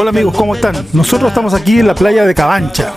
Hola amigos, ¿cómo están? Nosotros estamos aquí en la playa de Cabancha,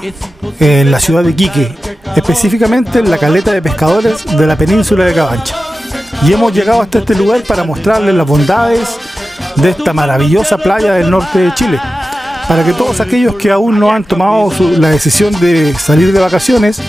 en la ciudad de Quique, específicamente en la caleta de pescadores de la península de Cabancha. Y hemos llegado hasta este lugar para mostrarles las bondades de esta maravillosa playa del norte de Chile. Para que todos aquellos que aún no han tomado la decisión de salir de vacaciones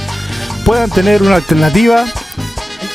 puedan tener una alternativa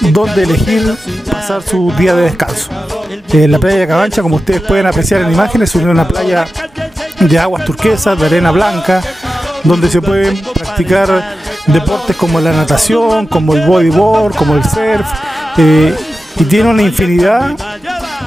donde elegir pasar su día de descanso. Eh, la playa de Cabancha, como ustedes pueden apreciar en imágenes, es una playa de aguas turquesas, de arena blanca, donde se pueden practicar deportes como la natación, como el bodyboard, como el surf, eh, y tiene una infinidad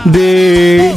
de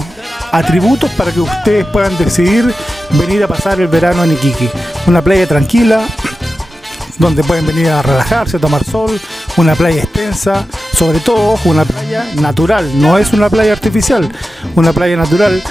atributos para que ustedes puedan decidir venir a pasar el verano en Iquique. Una playa tranquila, donde pueden venir a relajarse, a tomar sol, una playa extensa, sobre todo una playa natural, no es una playa artificial, una playa natural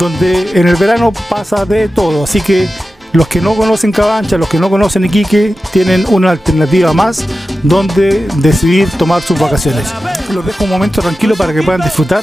donde en el verano pasa de todo, así que los que no conocen Cabancha, los que no conocen Iquique, tienen una alternativa más donde decidir tomar sus vacaciones. Los dejo un momento tranquilo para que puedan disfrutar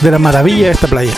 de la maravilla de esta playa.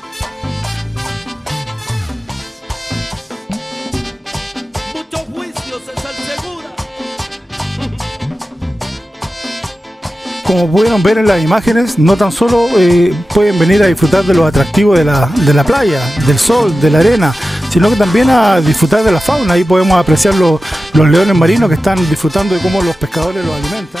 Como pudieron ver en las imágenes, no tan solo eh, pueden venir a disfrutar de los atractivos de la, de la playa, del sol, de la arena, sino que también a disfrutar de la fauna. Ahí podemos apreciar los, los leones marinos que están disfrutando de cómo los pescadores los alimentan.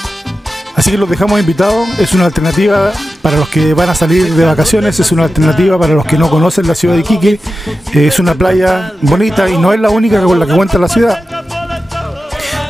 Así que los dejamos invitados. Es una alternativa para los que van a salir de vacaciones, es una alternativa para los que no conocen la ciudad de Iquique. Eh, es una playa bonita y no es la única con la que cuenta la ciudad.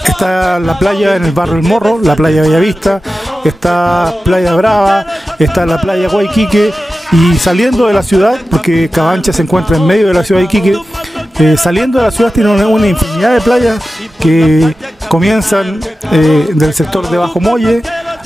Está la playa en el barrio El Morro, la playa Bellavista, está Playa Brava, está la playa Guayquique y saliendo de la ciudad, porque Cabancha se encuentra en medio de la ciudad de Iquique, eh, saliendo de la ciudad tiene una, infinidad de playas que comienzan eh, del sector de Bajo Molle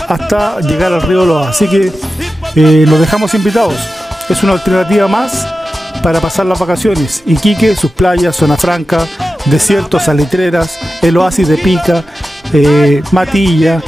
hasta llegar al río Loa. Así que eh, los dejamos invitados. Es una alternativa más para pasar las vacaciones. Iquique, sus playas, Zona Franca, desiertos, salitreras, el oasis de Pica, Matilla,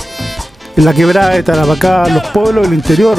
la quebrada de Tarapacá, los pueblos del interior,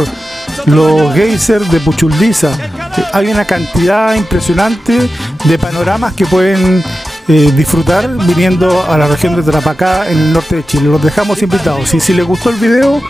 los geysers de Puchuldiza. Eh, hay una cantidad impresionante de panoramas que pueden eh, disfrutar viniendo a la región de Tarapacá en el norte de Chile. Los dejamos invitados. Y si les gustó el video,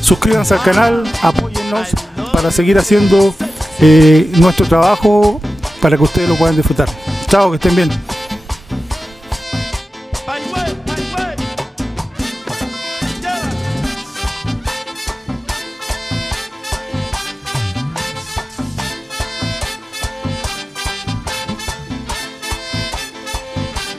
suscríbanse al canal, apóyennos para seguir haciendo eh, nuestro trabajo para que ustedes lo puedan disfrutar. Chao, que estén bien.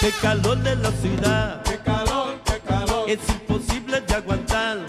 Qué calor de la ciudad. Qué calor, qué calor, Es imposible de aguantar.